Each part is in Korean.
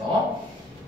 관련해서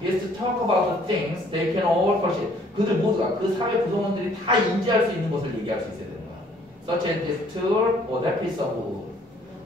is to talk about the things they can all perceive. 그들 모두가 그 사회 구성원들이 다 인지할 수 있는 것을 얘기할 수 있어야 되는 거야. Such as this tool or that piece of wood.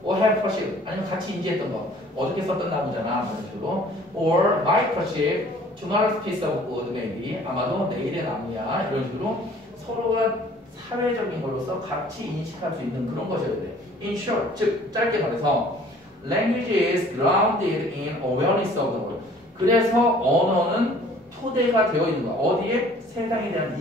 or have perceived. 아니면 같이 인지했던 거. 어저께 썼던 나무잖아. 이런 식으로. or might perceive tomorrow's piece of wood maybe. 아마도 내일의 나무야. 이런 식으로 서로가 사회적인 걸로서 같이 인식할 수 있는 그런 것이어야 돼. In short, 즉 짧게 말해서 language is grounded in awareness of the world. 그래서 언어는 토대가 되어 있는 거야. 어디에? 세상에 대한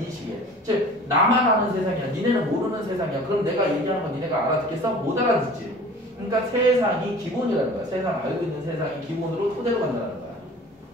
인식에. 즉 나만 아는 세상이야. 니네는 모르는 세상이야. 그럼 내가 얘기하는 건 니네가 알아듣겠어? 못 알아듣지. 그러니까 세상이 기본이라는 거야. 세상 알고 있는 세상이 기본으로 토대로 간다는 거야.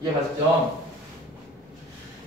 이해가시죠?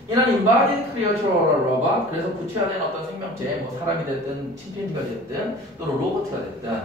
이런 embodied creatural robot 그래서 구체화된 어떤 생명체 뭐 사람이 됐든 침팬지가 됐든 또는 로봇가 됐든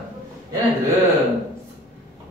얘네들은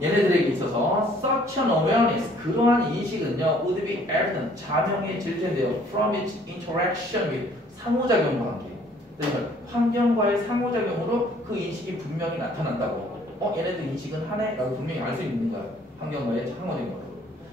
얘네들에게 있어서 such an awareness 그러한 인식은요 would be evident 자명해질 텐데요 from its interaction with 상호작용 관계 그래서 환경과의 상호작용으로 그 인식이 분명히 나타난다고. 어 얘네들 인식은 하네? 라고 분명히 알 수 있는 거야. 환경과의 상호작용으로.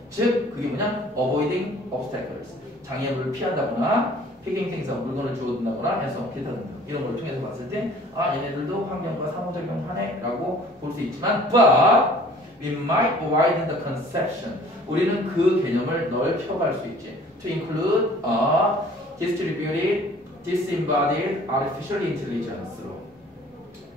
즉 그게 뭐냐? avoiding obstacles. 장애물을 피한다거나 picking things up 물건을 주워든다거나 해서 기타 등등 이런 걸 통해서 봤을 때 아 얘네들도 환경과 상호작용 하네? 라고 볼 수 있지만 but we might widen the conception 우리는 그 개념을 넓혀갈 수 있지 to include a distributed disembodied artificial intelligence로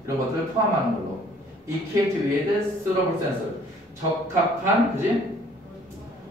이런 것들을 포함하는 걸로 equipped with suitable sensor 적합한 그지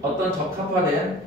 어떤 적합화된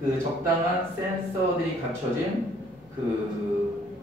그 적당한 센서들이 갖춰진 그,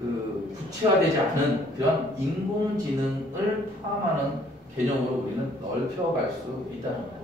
그 구체화되지 않은 그런 인공지능을 포함하는 개념으로 우리는 넓혀갈 수 있다는 거예요.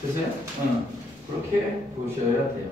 되세요? 응. 그렇게 보셔야 돼요.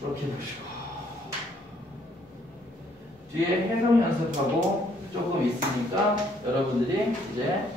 그렇게 보시고. 뒤에 해석 연습하고 조금 있으니까 여러분들이 이제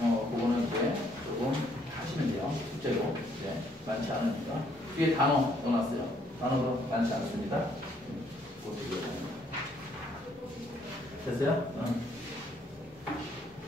어 그거는 이제 조금 하시면 돼요. 숙제로 이제 많지 않으니까 뒤에 단어 넣어놨어요. 단어도 많지 않습니다. 어떻게 됐어요? 응.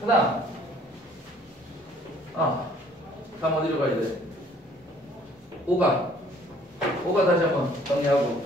그다음 아 다음 어디로 가야 돼? 오가 오가 다시 한번 정리하고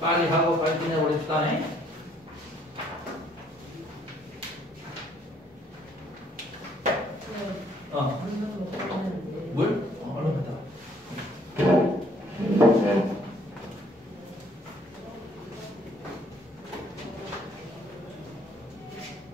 빨리 하고 빨리 끝내버립시다네. 어. 물? 어, 얼른 갔다.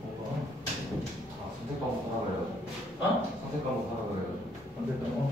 뭐가? 아, 선택 과목 하나 그래가지고. 어? 선택 과목 하나 그래가지고. 언제 또?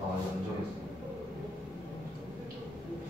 아, 완전 정했어.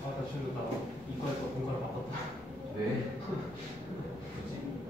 아나 지금 나 이과에서 공과를 바꿨다 왜?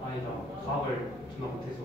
아니 나 과학을 존나 못해서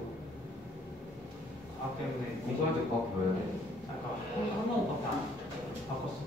과학 때문에 공부할 때 과학 배워야 돼. 아까 한 번밖에 안 바꿨어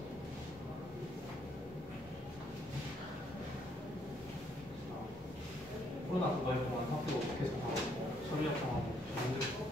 코로나 두달 동안 학교 계속 가고 서류 작성하고 힘들어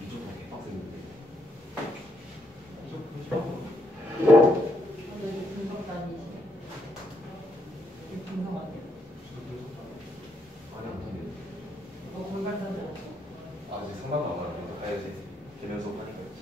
무조건 개빡센데. 이쪽 분식하고 근데 분석 다니시. 분석 안 돼. 저도 분석 잘 많이 안 되네. 너 골반 다녀. 아직 상담도 안 하는데 가야지. 개면 수업 하니까 이제.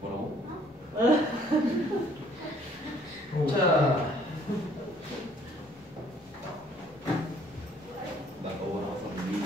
뭐라고? 자, 나 너무 나와서 미.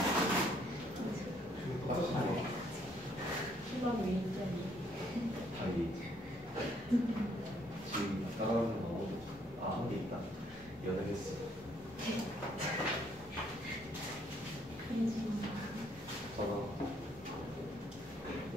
시간 윈전이. 자기 지금 따라가는 거 너무 좋아. 아, 한 게 있다. 여덟 개 써. 전화.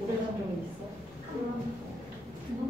오래 간 적은 있어?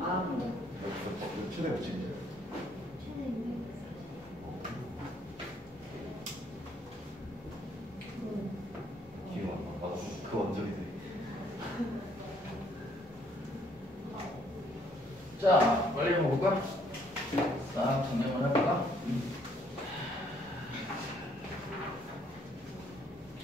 아, 몇 초에 며칠이야? 기억 안 나. 맞아. 그 원적이 돼. 자, 빨리 해볼까? 싹 정리만 해볼까?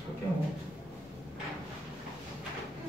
할게요. 뭐.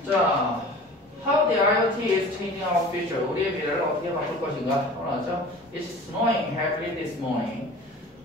자, how the IoT is changing our future. 우리의 미래를 어떻게 바꿀 것인가? 나왔죠? It's snowing heavily this morning.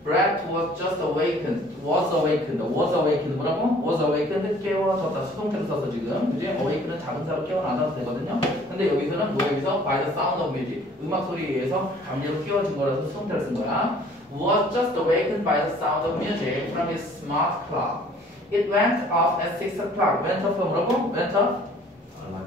Brett was just awakened. Was awakened. Was awakened. 뭐라고? Was awakened. 깨어졌다. 수동태로 써서 지금. 그지? awaken은 자동사로 깨어나도 되거든요. 근데 여기서는 뭐 여기서 by the sound of music. 음악 소리에 의해서 감정으로 깨어진 거라서 수동태를 쓴 거야. Was just awakened by the sound of music from his smart clock. It went off at 6 o'clock. Went off 뭐라고? Went off.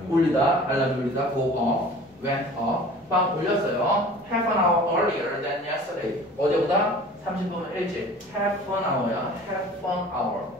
울리다, 알람이 울리다, go off, went off, 빵 울렸어요. Half an hour earlier than yesterday. 어제보다 30분 일찍. Half an hour야. Half an hour.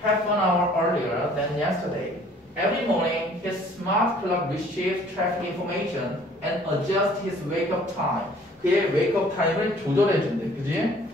Half an hour earlier than yesterday. Every morning, his smart clock receives traffic information and adjusts his wake-up time. 그의 wake-up time을 조절해 준대. 그지?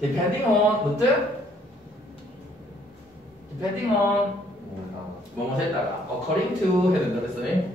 Depending on 뭐든? Depending on 뭐뭐에 따라 according to 해야 그랬어요.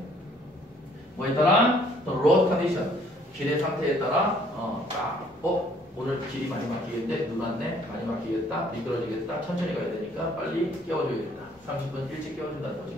뭐에 따라 또 road condition 길의 상태에 따라 어, 딱 어? 오늘 길이 많이 막히겠는데 눈 왔네 많이 막히겠다 미끄러지겠다 천천히 가야 되니까 빨리 깨워줘야겠다 30분 일찍 깨워준다는 거지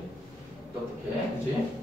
어떻게 그지?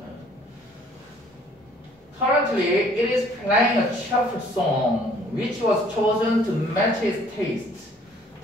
Currently, it is playing a cheerful song, which was chosen to match his taste.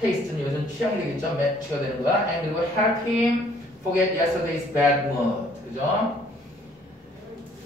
taste는 여기서는 취향이 되겠죠? match가 되는 거야. And 그리고 help him forget yesterday's bad mood. 그죠?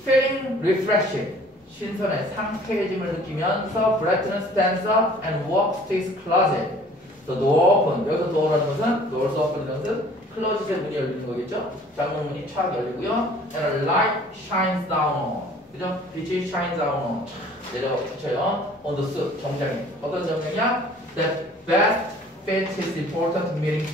Feeling refreshing. 신선해, 상쾌해짐을 느끼면서 브레트는 stands up and walks to his closet. The door open. 여기서 door라는 것은 doors open이라는 것은 클로짓의 문이 열리는 거겠죠? 장롱 문이 촥 열리고요. And a light shines down on. 그죠? 빛이 shines down on. 촥 내려가 비쳐요. On the suit. 정장에. 어떤 정장이야? That best fits his important meeting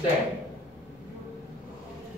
today.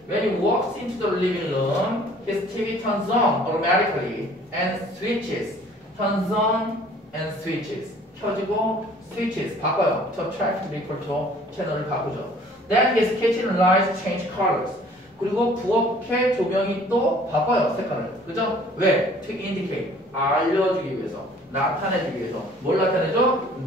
When he walks into the living room, his TV turns on automatically and switches. Turns on and switches. 켜지고 switches 바꿔요. 저 traffic reporter 채널을 바꾸죠. Then his kitchen lights change colors. 그리고 부엌의 조명이 또 바꿔요 색깔을. 그죠? 왜? To indicate 알려주기 위해서 나타내주기 위해서 뭘 나타내죠?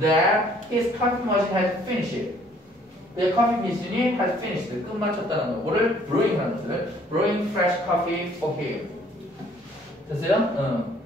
That his coffee machine has finished. 그의 커피 미신이 has finished 끝마쳤다는 거. 뭐를 brewing 하는 것을 brewing fresh coffee for him. 됐어요? 응.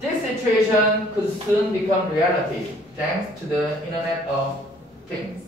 This situation could soon become reality thanks to the Internet of Things.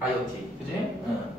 IoT. 그지? 응.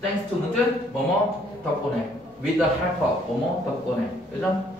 Thanks to 뭐든 뭐뭐 덕분에. With the help of 뭐뭐 덕분에. 그죠?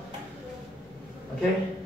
오케이?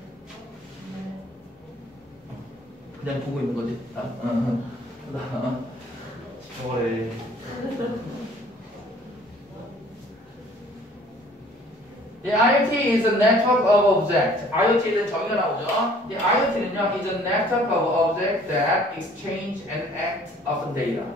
그냥 보고 있는 거지. 아, 응, 응. 어. 저래 The IoT is a network of objects. IoT는 정의가 나오죠. The IoT는요 is a network of objects that exchange and act upon data.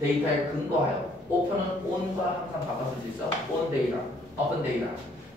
데이터에 근거하여. open은 on과 항상 바꿔 쓸수 있어. on data, upon data.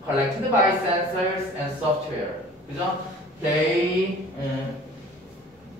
collected by sensors and software. 그죠? They, 음,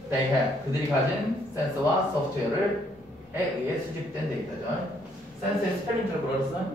they have. 그들이 가진 센서와 소프트웨어를 에 의해 수집된 데이터죠. 센서의 스펠링들을 뭐라 그랬어?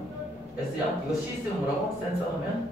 S야? 이거 C 쓰면 뭐라고? 센서 하면?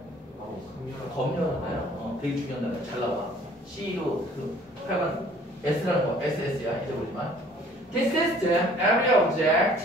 검열하나요? 어, 되게 중요한 단어야. 잘 나와. C로 그 하여간 S라는 거, SS야. 잊어버리지만. This system, every object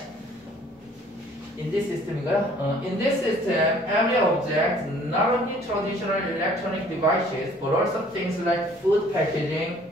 in this system인가요? 어, in this system, every object, not only traditional electronic devices, but also things like food packaging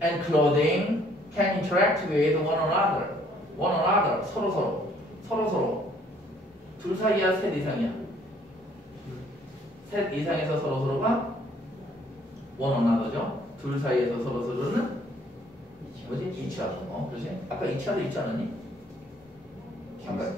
and clothing can interact with one another. one another. 서로 서로. 서로 서로. 둘 사이야, 셋 이상이야. 셋 이상에서 서로 서로가 one another죠. 둘 사이에서 서로 서로는 뭐지? 이치하고. 어, 그렇지? 아까 이치하도 있지 않았니? 아까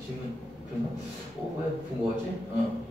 질문 좀 어, 왜 궁금하지? 어.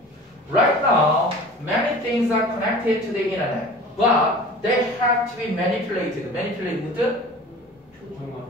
Right now, many things are connected to the internet, but they have to be manipulated. manipulated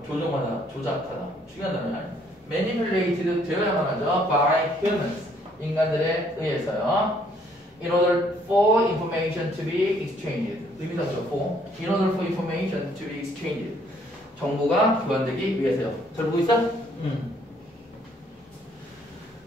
조정하다, 조작하다. 중요한 단어야. Manipulated 되어야만 하죠. by humans. 인간들에 의해서요. In order for information to be exchanged. 의미사죠. for. In order for information to be exchanged. 정보가 교환되기 위해서요. 잘 보고 있어? 응.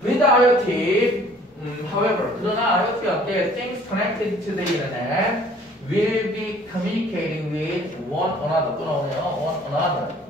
With IoT, 음, however, 그러나 IoT와 함께 things connected to the internet will be communicating with one another. 또 나오네요. one another.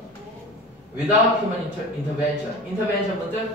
Without human inter- intervention. intervention 문제?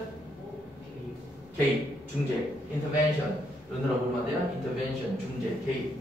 개입, 중재, intervention. 런으로 보면 안 돼요? intervention, 중재, 개입.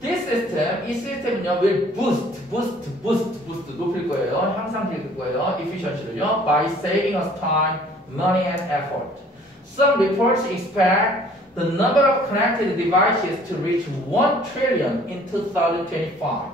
This system, 이 시스템은요, will boost, boost, boost, boost, 높일 거예요. 향상될 거예요. efficiency를요, by saving us time, money, and effort. Some reports expect the number of connected devices to reach 1 trillion in 2025.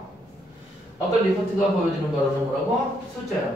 어떤 리포트가 보여주는 거는 뭐라고? 숫자야.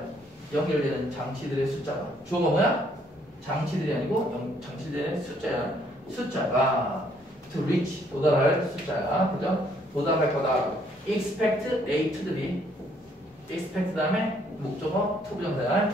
연결되는 장치들의 숫자가. 주어가 뭐야? 장치들이 아니고 영- 장치들의 숫자야. 숫자가 to reach 도달할 숫자야. 그죠? 도달할 거다. expect A to be expect 다음에 목적어 to 부정사야.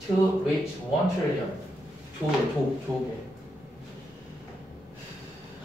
to reach 1 trillion. 조, 조, 조개.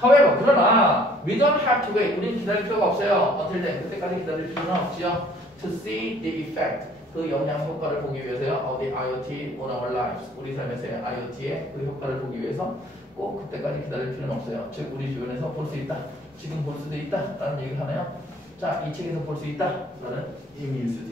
However, 그러나 we don't have to wait. 우리는 기다릴 필요가 없어요. until then. 그때까지 기다릴 필요는 없지요. To see the effect. 그 영향 효과를 보기 위해서요. of the IoT on our lives. 우리 삶에서의 IoT의 그 효과를 보기 위해서 꼭 그때까지 기다릴 필요는 없어요. 즉 우리 주변에서 볼 수 있다. 지금 볼 수도 있다. 라는 얘기를 하네요. 자, 이 책에서 볼 수 있다. 라는 의미일 수도.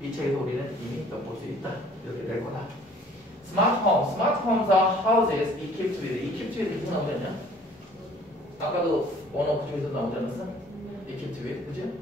이 책에서 우리는 이미 볼수 있다. 이렇게 될 거다. Home. Smart homes are houses equipped with. equipped with 무슨 나오잖냐? 아까도 원어 그쪽에서 나오지 않았어? equipped with, 그지?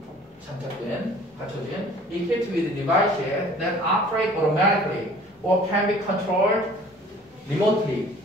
장착된, 갖춰진 equipped with devices that operate automatically or can be controlled remotely.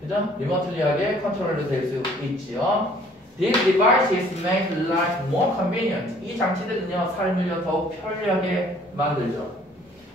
그죠? 리모틀리하게 컨트롤도 될수 있지요. These devices make life more convenient. 이 장치들은요, 삶을 더욱 편리하게 만들죠.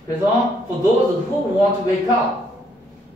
그래서 for those who want to wake up,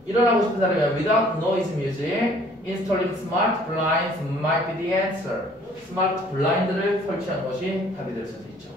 일어나고 싶은 사람이 without noise music, installing smart blinds might be the answer. 스마트 블라인드를 설치하는 것이 답이 될 수도 있죠.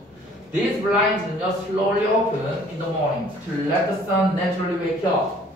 These blinds는요, slowly open in the morning to let the sun naturally wake up.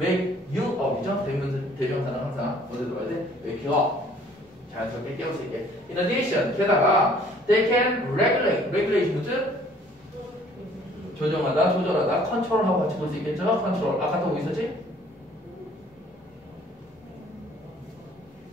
wake you up이죠. 대명, 대명사는 항상 어디 들어가야 돼? wake up. 자연스럽게 깨울 수 있게. In addition, 게다가 they can regulate. regulate 무슨? 조정하다, 조절하다, control하고 같이 볼 수 있겠죠? 컨트롤. 아까 또뭐 있었지?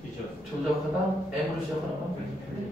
이죠. 조작하다, M으로 시작하는 건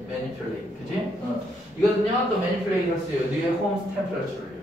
manipulate, 그지? 어. 이거는요, 또 manipulate 할수 있어요. 너의 home temperature요.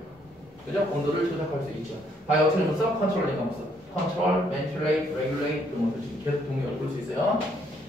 그죠? 온도를 조작할 수 있죠. by 어떻게 하면서 controlling 하면서 control, manipulate, regulate 이런 것들 지금 계속 동의어를 볼수 있어요.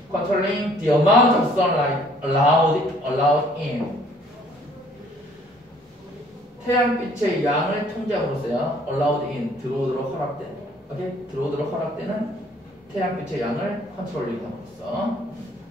controlling the amount of sunlight allowed allowed in. 태양빛의 양을 통제함으로써요. allowed in 들어오도록 허락된. 오케이? 들어오도록 허락되는 태양빛의 양을 컨트롤링함으로써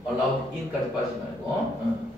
allowed in까지 빠지지 말고. 응.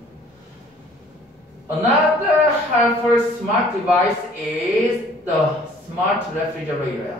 Another helpful smart device is the smart refrigerator.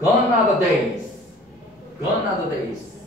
Gone are the days. Gone are the days.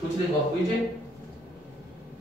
도치된 거 보이지?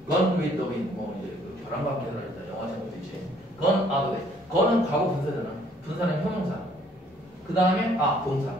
Gone with the wind. 뭐 이제 그 벼랑과 함께 날다 영화 제목도 있지. Gone are the days. Gone은 과거 분사잖아. 분사는 형용사. 그 다음에 아 동사.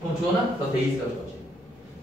그럼 주어는 the days가 주어지.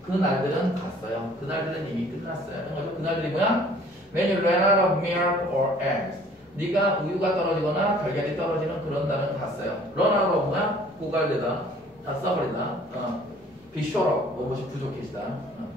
그 날들은 갔어요. 그 날들은 이미 끝났어요. 이런 거죠. 그 날들이 뭐야? When you ran out of milk or eggs. 네가 우유가 떨어지거나 달걀이 떨어지는 그런 날은 갔어요. run out of 뭐야? 고갈되다. 다 써버리다. 어. be short of. 무엇이 부족해지다. 어.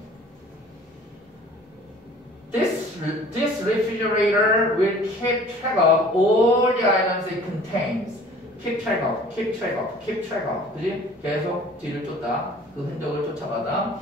This, this refrigerator will keep track of all the items it contains. keep track of, keep track of, keep track of. 그지? 계속 뒤를 쫓다. 그 흔적을 쫓아가다.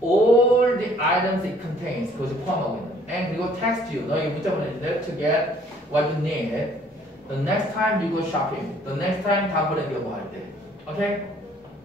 All the items it contains. 그것을 포함하고 있는. and 그리고 text you. 너에게 문자 보내주세요. to get what you need. The next time you go shopping. The next time 다음번에 네가 뭐할 때. 오케이?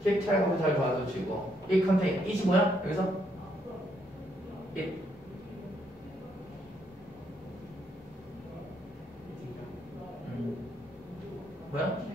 of 잘 봐주시고. it contain. it이 뭐야? 여기서? it. 음. 뭐야?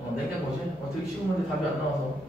어, 내게 뭐지? 어, 되게 쉬운 건데 답이 안 나와서.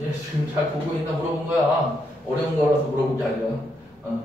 어. 얘 지금 잘 보고 있나 물어본 거야. 어려운 거라서 물어본 게 아니라. 어.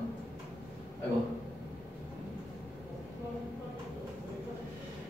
아이고.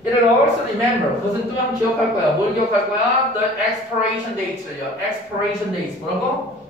It'll also remember. 그것은 또한 기억할 거야. 뭘 기억할 거야? The expiration date를요. expiration date 뭐라고?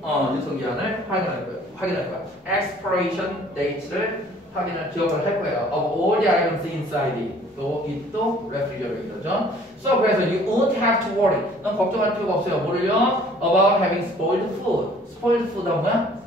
어, 유통기한을 확인할 거야. 확인할 거야. expiration date를 확인을 기억을 할 거예요. Of all the items inside it. 또 이또 refrigerator죠. So 그래서 you won't have to worry. 넌 걱정할 필요가 없어요. 뭐를요? About having spoiled food. spoiled food 하면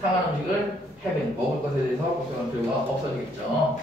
상한 음식을 having 먹을 것에 대해서 걱정할 필요가 없어지겠죠.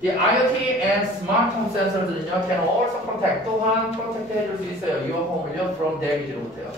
The IoT and smart home sensors는요 can also protect 또한 protect 해줄 수 있어요. Your home을요 from damage로부터요.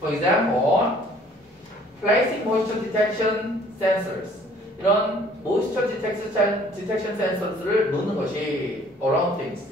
For example, placing moisture detection sensors 이런 moisture detection, detection sensors를 놓는 것이 around things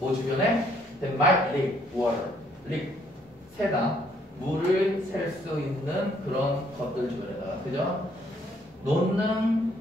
뭐 주변에 that might leak water, leak 새다 물을 셀 수 있는 그런 것들 주변에다가 그죠? 놓는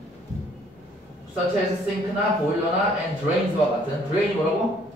such as sink나 보일러나 and drains와 같은 drain이 뭐라고?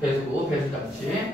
배수구, 배수 장치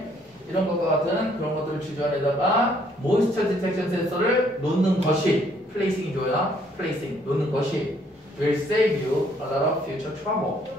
이런 것과 같은 그런 것들을 주변에다가 moisture sensor를 놓는 것이 placing이 좋아요. placing 놓는 것이 will save you a lot of future trouble.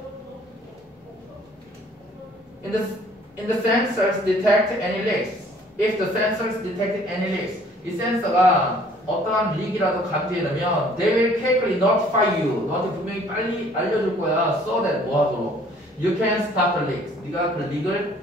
In the in the sensors detect any leaks. If the sensors detect any leaks, 이 센서가 어떠한 릭이라도 감지해내면 they will quickly notify you. 너한테 분명히 빨리 알려줄 거야. So that 뭐 하도록 you can stop the leaks. 네가 그 릭을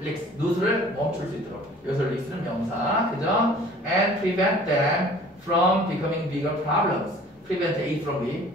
leaks 누수를 멈출 수 있도록. 여기서 leaks는 명사, 그죠? And prevent them from becoming bigger problems. prevent A from B.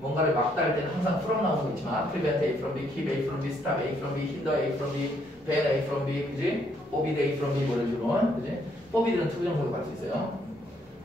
뭔가를 막다 할 때는 항상 from 나오고 있지만 prevent A from B, keep A from B, stop A from B, hinder A from B, ban A from B, 그지? forbid A from B 뭐를 주로, 그지? forbid는 투부정사로 갈수 있어요.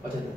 어쨌든.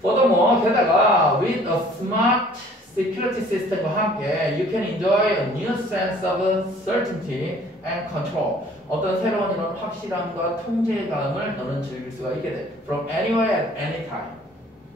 Furthermore, 게다가 with a smart security system과 함께 you can enjoy a new sense of certainty and control. 어떤 새로운 이런 확실함과 통제감을 너는 즐길 수가 있게 돼. From anywhere at any time.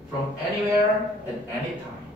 From anywhere at any time.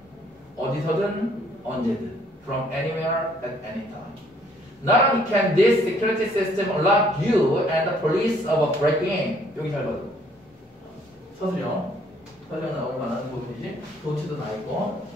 어디서든 언제든. From anywhere at any time. Not only can this security system allow you and the police of a break-in. 여기 잘 봐도. 서술형. 서술형 나올 만한 부분이지. 도치도 나 있고.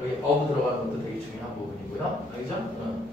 여기 of 들어가는 것도 되게 중요한 부분이고요. 알겠죠? 응.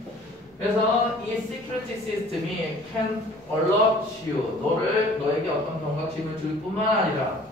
그래서 이 security system이 can alert you. 너를 너에게 어떤 경각심을 줄 뿐만 아니라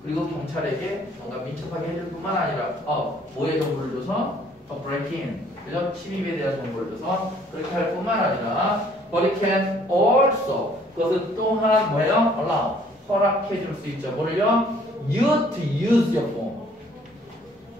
그리고 경찰에게 뭔가 민첩하게 해줄 뿐만 아니라 어 뭐의 정보를 줘서 어, break in. 그죠 침입에 대한 정보를 줘서 그렇게 할 뿐만 아니라 but it can also 그것은 또한 뭐예요? allow 허락해 줄 수 있죠. 뭐를요? you to use your phone.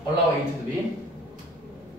allow A to B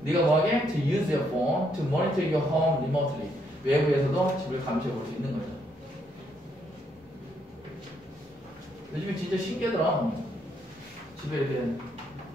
네가 뭐하게? To use your phone to monitor your home remotely. 외부에서도 집을 감시해 볼 수 있는 거죠. 요즘에 진짜 신기하더라. 집에 이렇게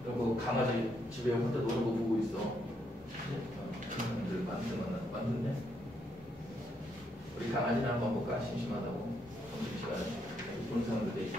그 강아지 집에 혼자 거 보고 있어. 들 만든 만든네. 우리 강아지나 한번 볼까? 심심하다고. 점심시간에 보는 사람들 돼 있어.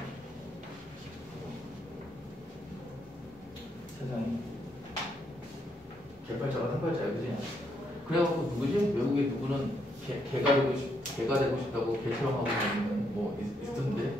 세상에. 개발자가 해발자야 그지? 그래갖고 누구지? 외국에 누구는 개, 개가 되고 싶 개가 되고 싶다고 개처럼 하고 있는 뭐 있, 있던데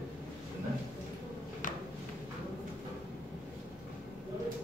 맨날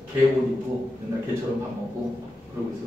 개옷 입고 맨날 개처럼 밥 먹고 그러고 있어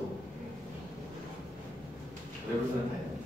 외국에서는 다 했는데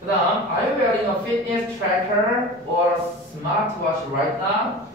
그 다음 Are you wearing a fitness tracker or a smartwatch right now?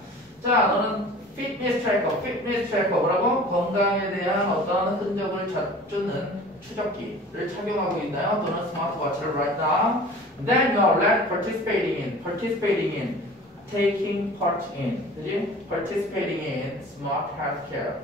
자 너는 fitness tracker, fitness tracker 뭐라고? 건강에 대한 어떤 흔적을 찾아주는 추적기를 착용하고 있나요? 또는 스마트워치를 right now? Then you are already participating in, participating in, taking part in, 그지? Participating in smart healthcare.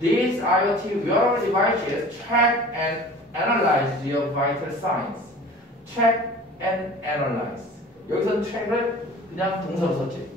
These IoT wearable devices track and analyze your vital signs. Track and analyze. 여기서 track을 그냥 동사로 썼지.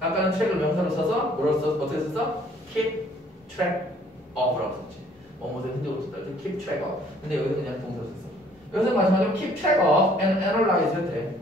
아까는 트랙을 명사로 써서 뭐라고 써? 어떻게 썼어? keep track of라고 썼지. 뭐뭐의 흔적으로 썼다. 그래서 keep track of. 근데 여기서 그냥 동사로 썼어. 여기서 마지막으로 keep track of and analyze 해도 돼.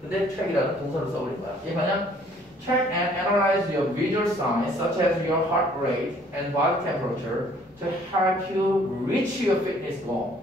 근데 track이라는 동사로 써버린 거야. 이게 만약 track and analyze your visual signs such as your heart rate and body temperature to help you reach your fitness goal.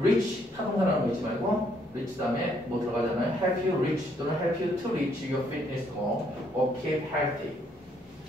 reach 타동사라는 거 잊지 말고 reach 다음에 뭐 들어가잖아요. help you reach 또는 help you to reach your fitness goal or keep healthy.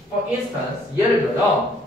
For instance, 예를 들어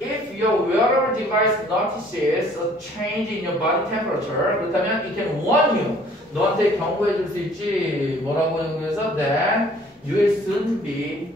If your wearable device notices a change in your body temperature, 그렇다면 it can warn you. 너한테 경고해 줄 수 있지. 뭐라고 연구해서 then you will soon be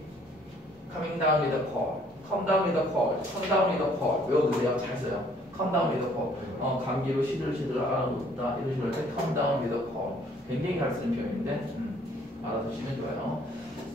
coming down with a cold. come down with a cold, come down with a cold. 외워두세요. 잘 써요. Come down with a cold. 어, 감기로 시들시들 알아놓다 이런 식으로 할때 come down with a cold. 굉장히 잘 쓰는 표현인데 음, 알아서 쓰면 좋아요.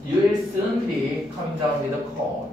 You will soon be coming down with a cold.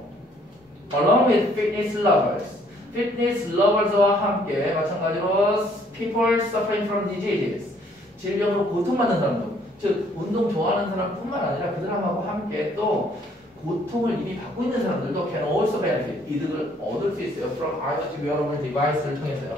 Along with fitness lovers. fitness lovers와 함께 마찬가지로 people suffering from diseases. 질병으로 고통받는 사람들. 즉 운동 좋아하는 사람뿐만 아니라 그 사람하고 함께 또 고통을 이미 받고 있는 사람들도 can also benefit 이득을 얻을 수 있어요. from IoT wearable device를 통해서요.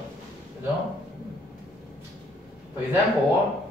그죠? For example,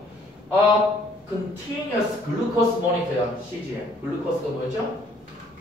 a continuous glucose monitor CGM. 글루코스가 뭐였죠?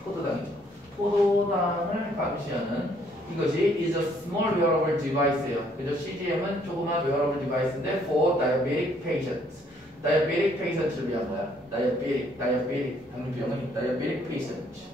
포도당이죠. 포도당을 감시하는 이것이 is a small wearable device예요. 그죠? CGM은 조그만 wearable device인데 for diabetic patients. Diabetic patient를 위한 거야. diabetic, diabetic, 당뇨병은 diabetic patient.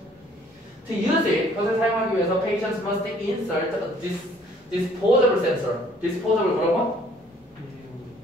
To use it, 그것을 사용하기 위해서 patients must insert a dis, disposable sensor. disposable 뭐라고?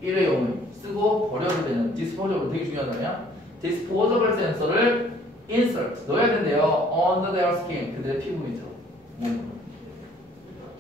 일회용을 쓰고 버려도 되는 disposable 되게 거야. disposable sensor를 insert 넣어야 된대요. under their skin 그들의 피부 밑으로. 몸으로.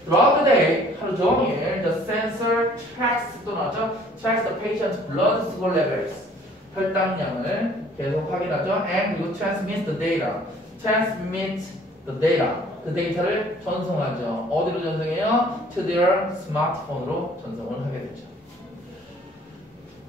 Throughout the day, 하루 종일, the sensor tracks 또 나왔죠? tracks the patient's blood sugar levels. 혈당량을 계속 확인하죠. and 그리고 transmits the data. transmit the data. 그 데이터를 전송하죠. 어디로 전송해요? to their smartphone으로 전송을 하게 되죠.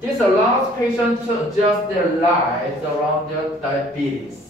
This allows patients to adjust their lives around their diabetes.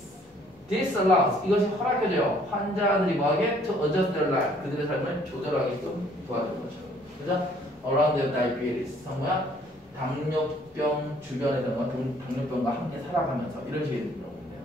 This allows 이것이 허락해줘요. 환자들이 뭐하게 to adjust their life 그들의 삶을 조절하게끔 도와주는 거죠. 그죠? Around their diabetes. 성모야 당뇨병 주변에 있는 건 당뇨병과 함께 살아가면서 이런 식의 경우인데요.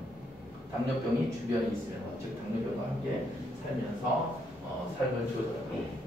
당뇨병이 주변에 있으면 즉 당뇨병과 함께 살면서 어, 삶을 조절하고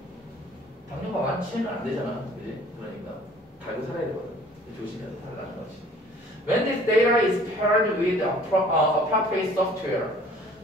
당뇨가 완치는 안 되잖아. 그지? 그러니까 달고 살아야 되거든. 조심해서 살아가는 거지. When this data is paired with appro- uh, appropriate software,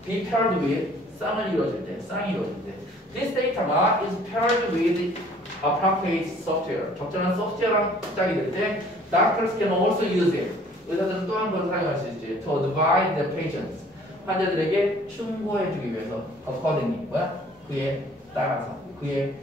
be paired with 쌍을 이루어질 때, 쌍이 이루어질 때, this data가 is paired with appropriate software, 적절한 소프트웨어랑 짝이 될 때, doctors can also use it. 의사들은 또한 그걸 사용할 수 있지. To advise their patients. 환자들에게 충고해주기 위해서, accordingly, 뭐야? 그에 따라서, 그에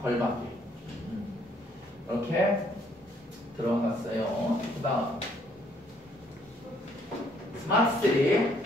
걸맞게. 음. 이렇게 들어갔어요. 그 다음. Smart city.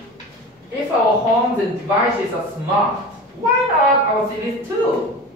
If our homes and devices are smart, why not our cities too?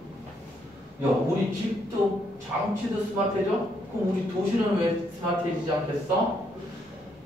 야, 우리 집도 장치도 스마트해져? 그럼 우리 도시는 왜 스마트해지지 않겠어?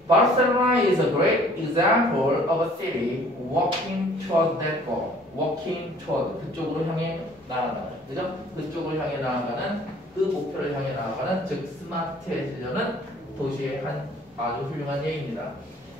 Barcelona is a great example of a city walking toward that goal. Walking toward 그쪽으로 향해 나아가는 그죠? 그쪽으로 향해 나아가는 그 목표를 향해 나아가는 즉 스마트해지려는 도시의 한 아주 훌륭한 예입니다.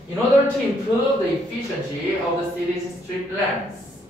In order to improve the efficiency of the city's street lamps,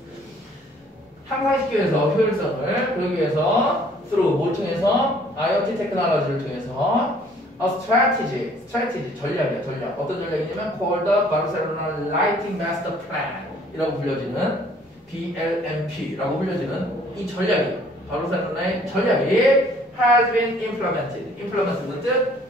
향상시키기 위해서 효율성을 그러기 위해서 through 뭘 통해서 IoT 테크놀로지를 통해서 a strategy, strategy 전략이야 전략 어떤 전략이냐면 called the Barcelona Lighting Master Plan 이라고 불려지는 BLMP라고 불려지는 이 전략이 바르셀로나의 전략이 has been implemented. implement는 뜻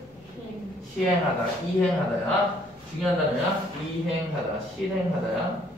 시행하다, 이행하다야. 중요한 단어야. 이행하다, 실행하다야.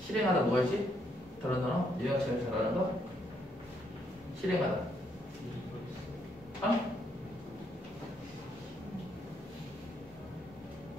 실행하다 뭐가 있지? 다른 단어? 유영 씨가 잘 아는 거? 실행하다. 아?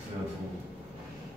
두요 두.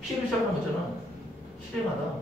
P를 시작하는 거잖아. 실행하다.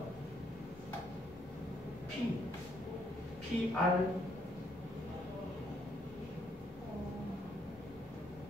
P. PR.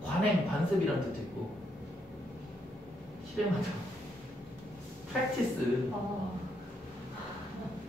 관행, 관습이라는 뜻도 있고. 실행하다. practice. 아,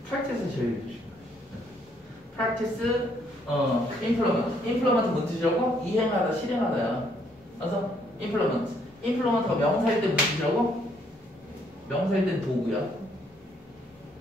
practice 제일 중요해요. practice, 어, implement. implement 무슨 뜻이라고? 이행하다, 실행하다야. 그래서 implement. implement가 명사일 때 무슨 뜻이라고? 명사일 땐 도구야.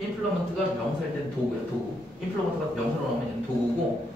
implement가 명사일 땐 도구야, 도구. implement가 명사로 나오면 얘는 도구고,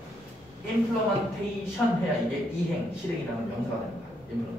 implementation 해야 이게 이행, 실행이라는 명사가 되는 거야.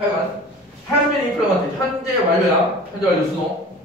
implement. Been implemented. 현재 완료야. 현재 완료 수동.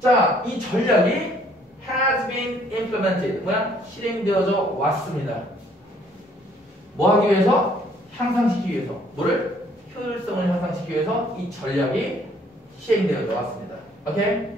자, 이 전략이 has been implemented. 뭐야? 실행되어져 왔습니다. 뭐 하기 위해서? 향상시키기 위해서. 뭐를? 효율성을 향상시키기 위해서 이 전략이 시행되어져 왔습니다. 오케이?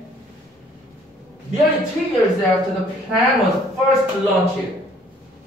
Nearly two years after the plan was first launched.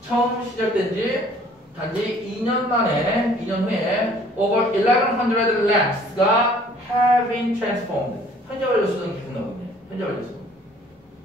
처음 시작된 지 단지 2년 만에, 2년 후에 over 1100 lamps가 have been transformed. 현재 완료 수동 계속 나오거든요. 현재 완료 수동.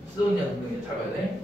수동이냐 능동이냐 잘 봐야 돼.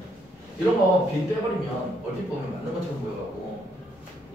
이런 거 빈 빼버리면 얼핏 보면 맞는 것처럼 보여갖고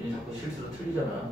얘 자꾸 실수로 틀리잖아.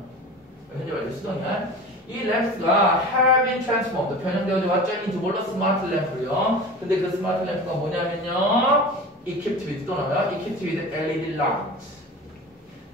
현재 완료 수동이야. 이 램프가 have been transformed 변형되어져 왔죠 into 뭘로 스마트 램프요. 근데 그 스마트 램프가 뭐냐면요. equipped with 또 나와요. equipped with LED light.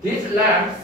These lamps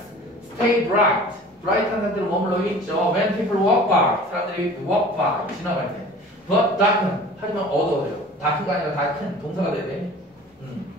stay bright. bright한 상태로 머물러 있죠. When people walk by 사람들이 walk by 지나갈 때. But darken 하지만 어두워져요. darken가 아니라 darken 동사가 돼야 돼. 음.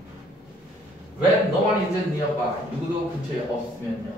When no one is nearby 누구도 근처에 없으면요.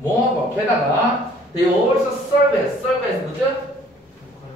뭐뭐 게다가 they also serve as serve as 뭐죠?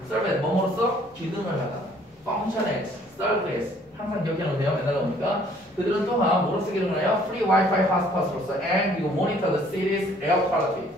serve as 뭐뭐로써 기능을 하다. function as serve as 항상 기억해 놓으세요. 맨날 나오니까 그들은 또한 뭐로 쓰기를 하나요? free wifi hotspot으로서 and you monitor the city's air quality.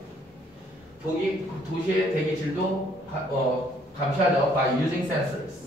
도기, 도시의 대기질도 가- 어, 감시하죠. by using sensors.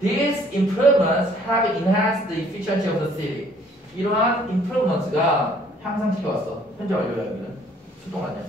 These improvements have enhanced the efficiency of the city. 이러한 improvements가 향상시켜왔어. 현재 완료 이야기는 수동 아니야.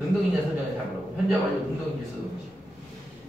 능동인지 설명을 잘 보라고. 현재 완료 능동인지 수동인지.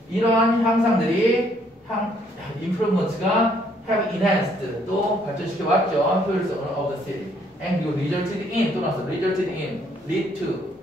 이러한 향상들이 향, improvements가 have enhanced 또 발전시켜 왔죠. 효율성을 of the city. and resulted in 또 나왔어. resulted in, lead to,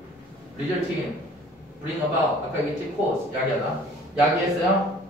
result in, bring about 아까 얘기했지 cause 야기하다. 야기했어요.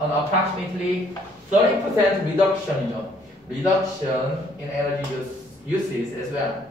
an approximately 30% reduction이죠. reduction in energy use, uses as well.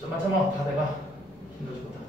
좀만 참아 다 돼가 힘들어 죽겠다.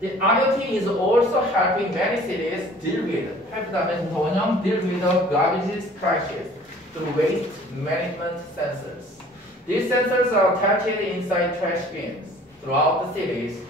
The IoT is also helping many cities deal with help 다음에 동원형 deal with the garbage crisis through waste management sensors. These sensors are attached inside trash bins throughout the cities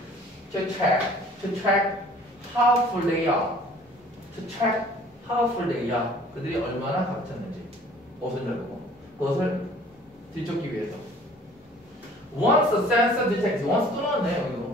to track to track how full they are. To track how full they are. 그들이 얼마나 가득 찼는지 옷을 열고 그것을 뒤쫓기 위해서. Once the sensor detects, once 또 나왔네 여기도.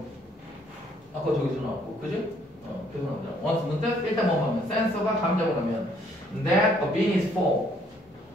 아까 저기서 나왔고, 그지? 어, 계속 나오잖아. once 문득 일단 뭐 하면 센서가 감지하고 나면 that a bin is full.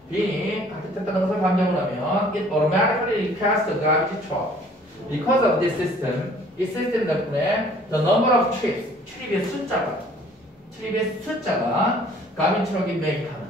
bin이 가득했다는 것을 감지하고 나면 it automatically requests the garbage truck. Because of this system, 이 시스템 덕분에 the number of trips, 출입의 숫자가 출입의 숫자가 garbage truck이 make하는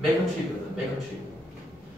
make trip이거든, make trip.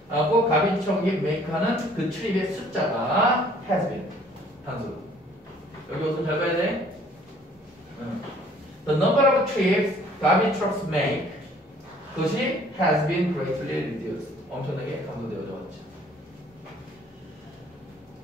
하고 garbage truck이 make하는 그 출입의 숫자가 has been 단수. 여기 옷을 잘 봐야 돼. 응. The number of trips garbage trucks make 그것이 has been greatly reduced. 엄청나게 감소되어져 왔죠.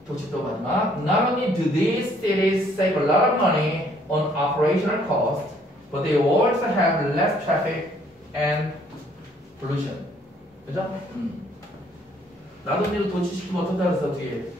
도치도 마지막. Not only do these cities save a lot of money on operational costs, but they also have less traffic and pollution. 그죠? 음. 나도니로 도치시키면 어떻게 하겠어? 어떻게?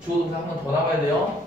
주어동사 한 번 더 나와야 돼요.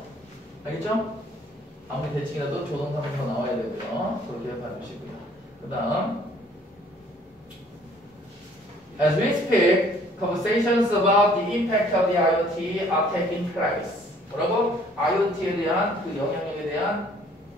알겠죠? 아무리 대칭이라도 조동사 한번더 나와야 되고요. 그렇게 봐주시고요. 그 다음 As we speak, conversations about the impact of the IoT are taking place. 뭐라고? IoT에 대한 그 영향력에 대한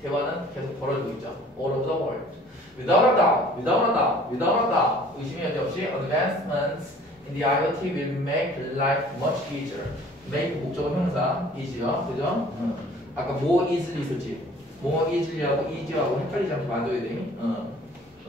대화는 계속 벌어지고 있죠. All over the world. Without a doubt, without a doubt, without a doubt, 의심이 여지 없이 advancements in the IoT will make life much easier. make 목적어 형사 easier, 그죠? 응. 아까 more easily 있었지. more easily하고 easy하고 헷갈리지 않게 만들어야 돼. 응.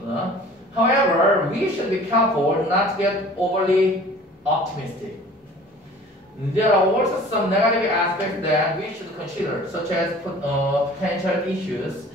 어. However, we should be careful not to get overly optimistic. There are also some negative aspects that we should consider, such as uh, potential issues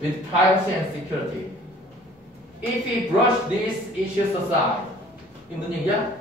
with privacy and security. If we brush these issues aside, 이게 무슨 얘기야?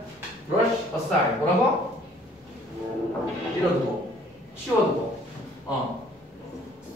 brush aside. 뭐라고? 밀어두고, 치워두고, 어,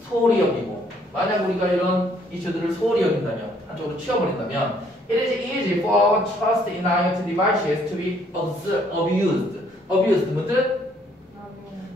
소홀히 여기고. 만약 우리가 이런 이슈들을 소홀히 여긴다면, 한쪽으로 치워버린다면, it is easy for trust in IoT devices to be abused. abused 무슨?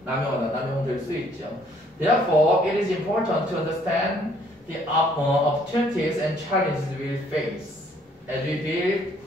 남용하다, 남용될 수 있죠. Therefore, it is important to understand the op- uh, opportunities and challenges we face as we build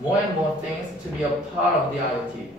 more and more things to be a part of the IoT.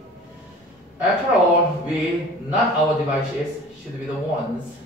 After all, we, not our devices, should be the ones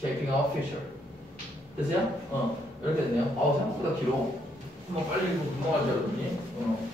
shaping our future. 됐어요? 어, 이렇게 됐네요. 아우, 생각보다 길어. 한번 빨리 좀 금방 하자 그러더니 어.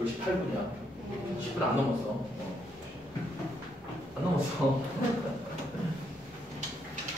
10시 8분이야 10분 안 넘었어 어. 안 넘었어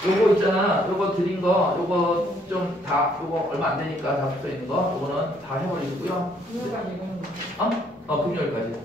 요거 있잖아 요거 드린 거 요거 좀 다 요거 얼마 안 되니까 다 붙어 있는 거 요거는 다 해버리시고요 금요일까지 이거는 어? 어 금요일까지 어.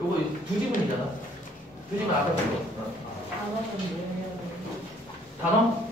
요거 두 지문이잖아 두 지문 앞에 쓰고 어. 단어?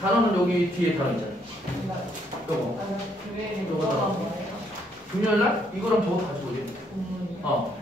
단어는 여기 뒤에 단어 있잖아 요거 아, 요거 나와. 뭐예요? 금요일 날 이거랑 저거 가지고 오지 본문이 어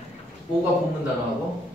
뭐가 본문 단어하고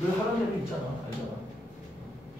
늘 하는 대로 있잖아 알잖아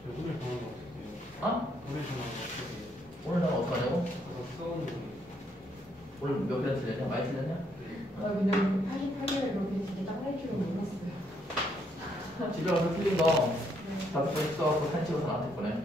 저 오늘 보는 거 어떻게 해요? 어? 오늘 보는 거 어떻게 해요? 오늘 난 어떡하냐고? 오늘 몇 개나 틀렸냐? 많이 틀렸냐? 아 근데 88개를 이렇게 진짜 짱날 줄은 몰랐어요 집에 가서 틀린 거 다섯 번씩 써갖고 사진 찍어서 나한테 보내 네.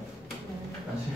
알지?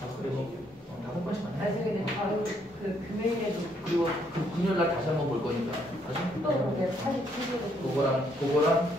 다섯 번씩 어, 다섯 번씩만 해 아니 근데 바로 그 금요일에도 그리고 그 금요일 날 다시 한번 볼 거니까 다시 또 그렇게 88개를 그거랑 그거랑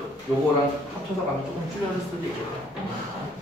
요- 요거랑 합쳐서 가면 조금 줄여질 수도 있고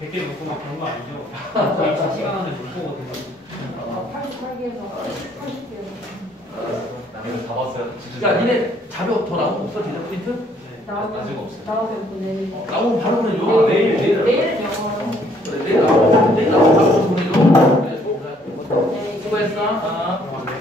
100개 놓고 막 그런 거 아니죠? 저희 시간 안에 볼 거거든요. 아 88개에서 80개에서 나는 다 봤어요. 야 니네 자료 더 나오면 없어? 디자 프린트? 네. 나오면 없어요. 나오면 보내는 어, 나오면 바로 보내줘 내일, 내일. 내일은 영어 그래 내일 나오면 내일 나오면 바로 보내줘 그래 네, 수고했어 아. 아, 네.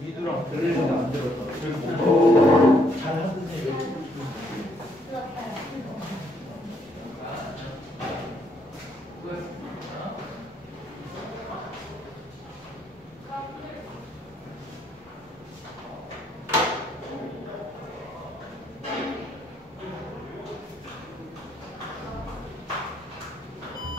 위두랑 들리는데 안못